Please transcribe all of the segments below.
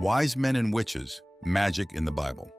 Wise Men and Witches, Magic in the Bible.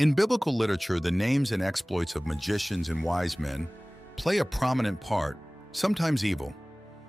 In biblical literature, the names and exploits of magicians and wise men play a prominent part, sometimes evil,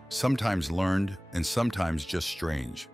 sometimes learned, and sometimes just strange.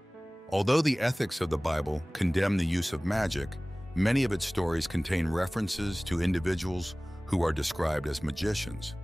Although the ethics of the Bible condemn the use of magic, many of its stories contain references to individuals who are described as magicians.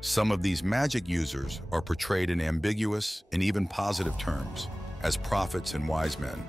Some of these magic users are portrayed in ambiguous and even positive terms, as prophets and wise men.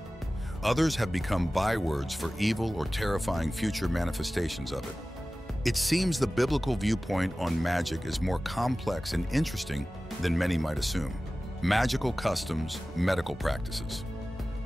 Others have become bywords for evil or terrifying future manifestations of it. It seems the biblical viewpoint on magic is more complex and interesting than many might assume. Magical customs, medical practices.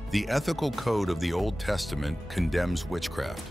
The ethical code of the Old Testament condemns witchcraft,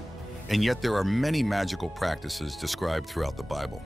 and yet there are many magical practices described throughout the Bible.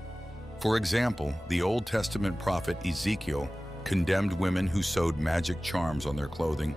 For example, the Old Testament prophet Ezekiel condemned women who sewed magic charms on their clothing,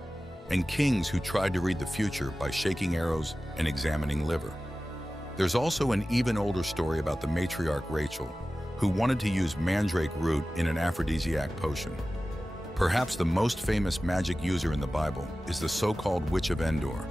and kings who tried to read the future by shaking arrows and examining liver. There's also an even older story about the matriarch Rachel, who wanted to use mandrake root in an aphrodisiac potion. Perhaps the most famous magic user in the Bible is the so-called Witch of Endor,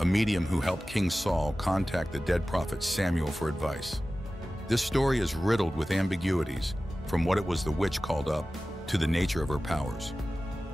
a medium who helped King Saul contact the dead prophet Samuel for advice. This story is riddled with ambiguities, from what it was the witch called up to the nature of her powers.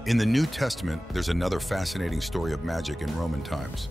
In the New Testament, there's another fascinating story of magic in Roman times.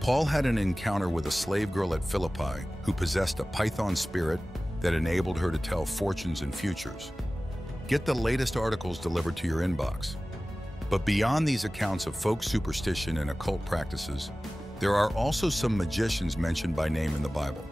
Paul had an encounter with a slave girl at Philippi who possessed a python spirit that enabled her to tell fortunes and futures. Get the latest articles delivered to your inbox. But beyond these accounts of folk superstition and occult practices, there are also some magicians mentioned by name in the Bible.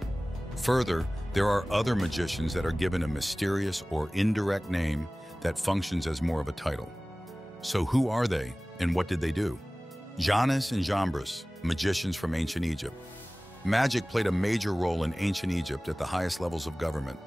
Further, there are other magicians that are given a mysterious or indirect name that functions as more of a title. So who are they and what did they do? Jannes and Jambres, magicians from ancient Egypt. Magic played a major role in ancient Egypt at the highest levels of government.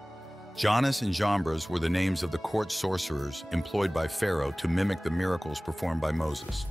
Jannes and Jambres were the names of the court sorcerers employed by Pharaoh to mimic the miracles performed by Moses.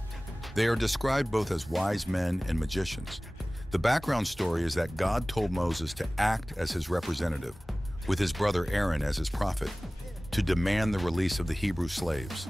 They are described both as wise men and magicians. The background story is that God told Moses to act as his representative, with his brother Aaron as his prophet, to demand the release of the Hebrew slaves.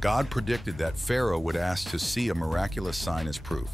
God predicted that Pharaoh would ask to see a miraculous sign as proof.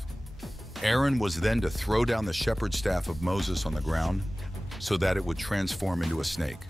Aaron was then to throw down the shepherd's staff of Moses on the ground so that it would transform into a snake.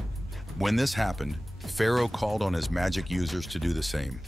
When this happened, Pharaoh called on his magic users to do the same.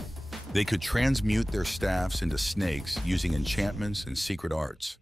They could transmute their staffs into snakes using enchantments and secret arts.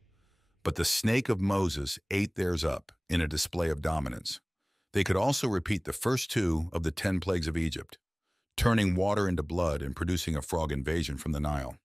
But the snake of Moses ate theirs up in a display of dominance. They could also repeat the first two of the ten plagues of Egypt, turning water into blood and producing a frog invasion from the Nile.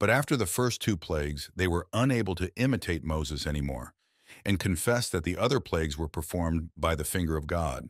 But after the first two plagues, they were unable to imitate Moses anymore and confessed that the other plagues were performed by the finger of God.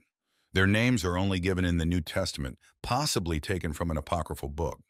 Their names are only given in the New Testament, possibly taken from an apocryphal book.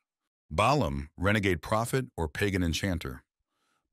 Balaam, renegade prophet or pagan enchanter.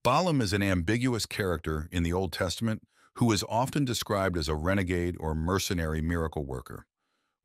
Balaam is an ambiguous character in the Old Testament who is often described as a renegade or mercenary miracle worker.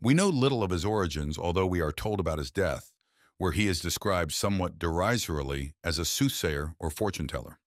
We know little of his origins, although we are told about his death, where he is described somewhat derisively as a soothsayer or fortune teller.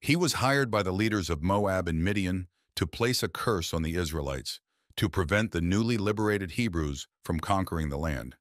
He was hired by the leaders of Moab and Midian to place a curse on the Israelites to prevent the newly liberated Hebrews from conquering the land.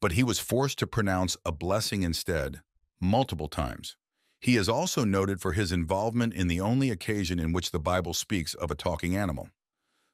But he was forced to pronounce a blessing instead, multiple times. He is also noted for his involvement in the only occasion in which the Bible speaks of a talking animal.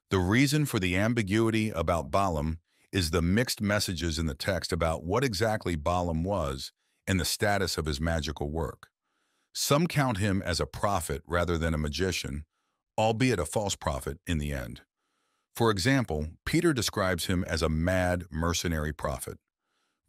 The reason for the ambiguity about Balaam is the mixed messages in the text about what exactly Balaam was and the status of his magical work. Some count him as a prophet rather than a magician, albeit a false prophet in the end. For example, Peter describes him as a mad mercenary prophet.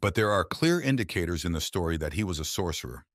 But there are clear indicators in the story that he was a sorcerer.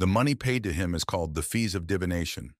The money paid to him is called the fees of divination.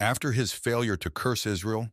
After his failure to curse Israel,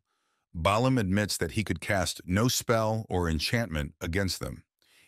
Balaam admits that he could cast no spell or enchantment against them.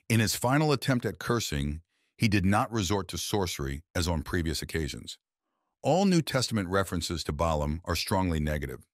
In his final attempt at cursing, he did not resort to sorcery as on previous occasions. All New Testament references to Balaam are strongly negative.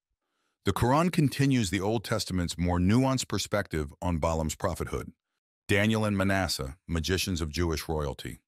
The Quran continues the Old Testament's more nuanced perspective on Balaam's prophethood. Daniel and Manasseh, magicians of Jewish royalty.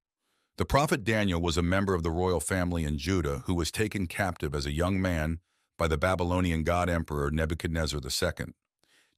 The prophet Daniel was a member of the royal family in Judah who was taken captive as a young man by the Babylonian god emperor Nebuchadnezzar II.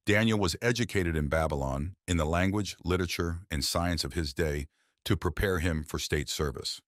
Daniel was educated in Babylon in the language, literature, and science of his day to prepare him for state service.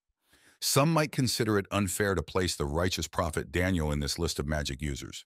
Some might consider it unfair to place the righteous prophet Daniel in this list of magic users.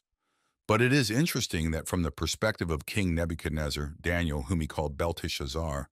But it is interesting that from the perspective of King Nebuchadnezzar, Daniel, whom he called Belteshazzar,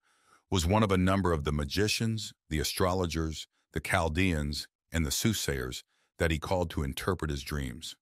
was one of a number of the magicians, the astrologers, the Chaldeans, and the soothsayers that he called to interpret his dreams.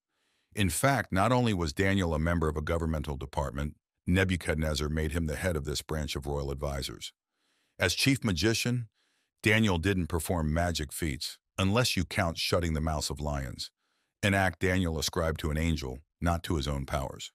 In fact, not only was Daniel a member of a governmental department, Nebuchadnezzar made him the head of this branch of royal advisors. As chief magician, Daniel didn't perform magic feats, unless you count shutting the mouths of lions, an act Daniel ascribed to an angel not to his own powers.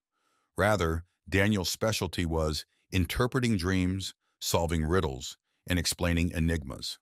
Rather, Daniel's specialty was interpreting dreams, solving riddles, and explaining enigmas.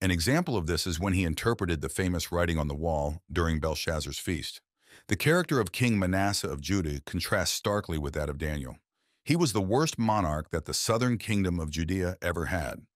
An example of this is when he interpreted the famous writing on the wall during Belshazzar's feast. The character of King Manasseh of Judah contrasts starkly with that of Daniel. He was the worst monarch that the southern kingdom of Judea ever had.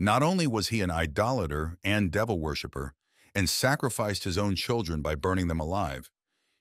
Not only was he an idolater and devil worshipper, and sacrificed his own children by burning them alive,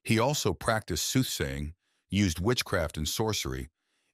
he also practiced soothsaying, used witchcraft and sorcery,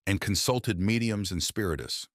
and consulted mediums and spiritists.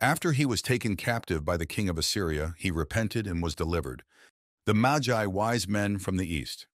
After he was taken captive by the king of Assyria, he repented and was delivered. The Magi, wise men from the east.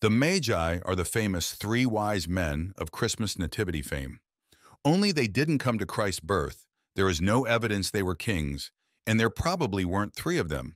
The Magi are the famous three wise men of Christmas nativity fame. Only they didn't come to Christ's birth, there is no evidence they were kings, and there probably weren't three of them.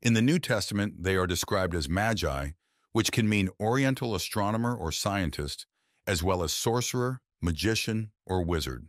In the New Testament, they are described as Magi, which can mean Oriental astronomer or scientist, as well as sorcerer, magician, or wizard.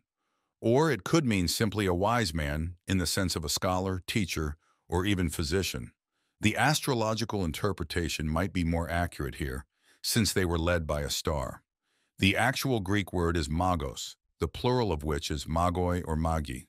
Or it could mean simply a wise man in the sense of a scholar, teacher, or even physician. The astrological interpretation might be more accurate here, since they were led by a star. The actual Greek word is magos, the plural of which is magoi or magi.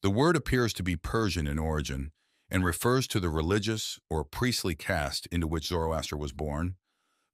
The word appears to be Persian in origin and refers to the religious or priestly caste into which Zoroaster was born,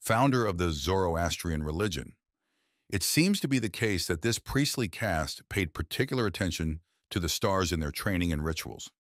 founder of the Zoroastrian religion. It seems to be the case that this priestly caste paid particular attention to the stars in their training and rituals.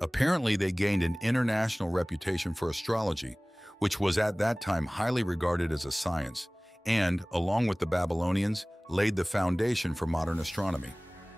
Apparently, they gained an international reputation for astrology, which was at that time highly regarded as a science, and, along with the Babylonians, laid the foundation for modern astronomy.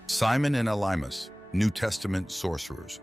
Simon and Elymas, New Testament sorcerers.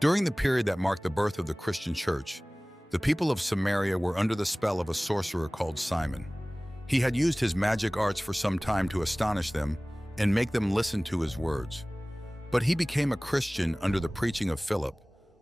During the period that marked the birth of the Christian church, the people of Samaria were under the spell of a sorcerer called Simon. He had used his magic arts for some time to astonish them and make them listen to his words. But he became a Christian under the preaching of Philip,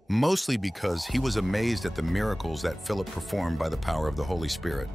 mostly because he was amazed at the miracles that Philip performed by the power of the Holy Spirit.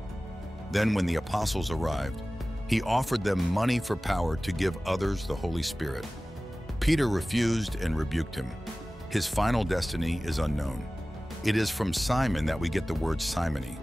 Then when the apostles arrived, he offered them money for power to give others the Holy Spirit. Peter refused and rebuked him. His final destiny is unknown. It is from Simon that we get the word simony,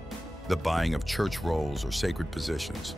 the buying of church roles or sacred positions.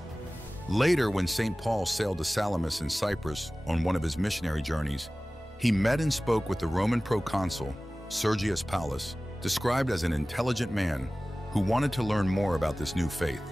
Later, when St. Paul sailed to Salamis in Cyprus on one of his missionary journeys, he met and spoke with the Roman proconsul, Sergius Paulus, described as an intelligent man who wanted to learn more about this new faith.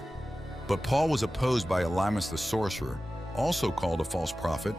But Paul was opposed by Elymas the sorcerer, also called a false prophet,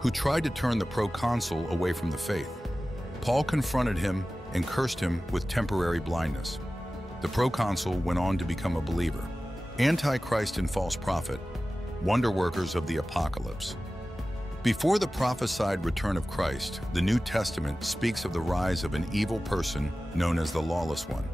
who tried to turn the proconsul away from the faith. Paul confronted him and cursed him with temporary blindness. The proconsul went on to become a believer. Antichrist and false prophet, wonder workers of the apocalypse. Before the prophesied return of Christ, the New Testament speaks of the rise of an evil person known as the lawless one.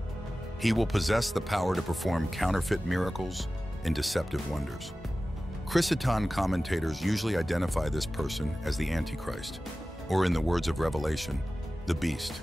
He will possess the power to perform counterfeit miracles and deceptive wonders. Christian commentators usually identify this person as the Antichrist, or in the words of Revelation, the beast.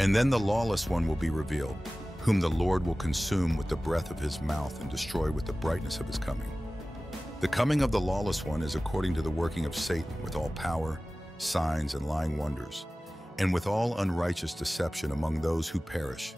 And then the lawless one will be revealed, whom the Lord will consume with the breath of his mouth and destroy with the brightness of his coming. The coming of the lawless one is according to the working of Satan with all power, signs, and lying wonders, and with all unrighteous deception among those who perish,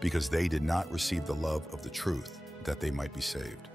because they did not receive the love of the truth, that they might be saved.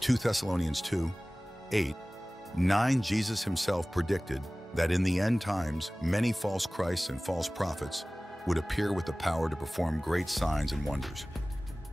2 Thessalonians 2, 8, 9 Jesus himself predicted that in the end times, many false Christs and false prophets would appear with the power to perform great signs and wonders.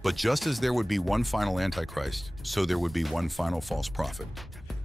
But just as there would be one final Antichrist, so there would be one final false prophet.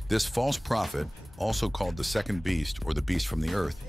This false prophet, also called the second beast or the beast from the earth,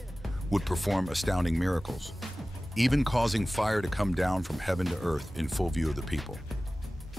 would perform astounding miracles, even causing fire to come down from heaven to earth in full view of the people.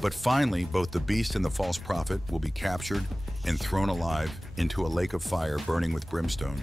But finally, both the beast and the false prophet will be captured and thrown alive into a lake of fire burning with brimstone,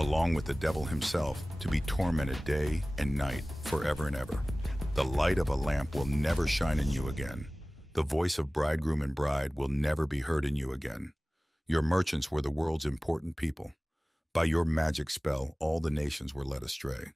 along with the devil himself, to be tormented day and night forever and ever. The light of a lamp will never shine in you again. The voice of bridegroom and bride will never be heard in you again. Your merchants were the world's important people. By your magic spell, all the nations were led astray.